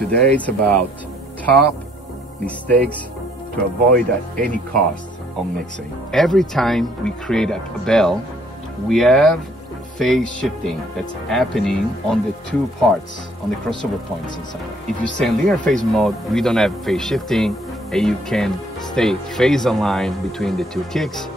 Today it's about top mistakes to avoid at any cost on mixing. Every time we create a bell, we have phase shifting that's happening on the two parts, on the crossover points inside. If you stay in linear phase mode, we don't have phase shifting and you can stay phase aligned between the two kicks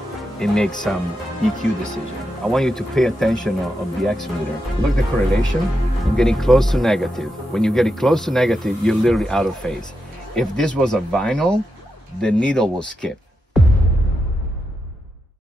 and make some EQ decision. I want you to pay attention of, the X meter. Look the correlation. I'm getting close to negative. When you get it close to negative, you're literally out of phase. If this was a vinyl, the needle will skip.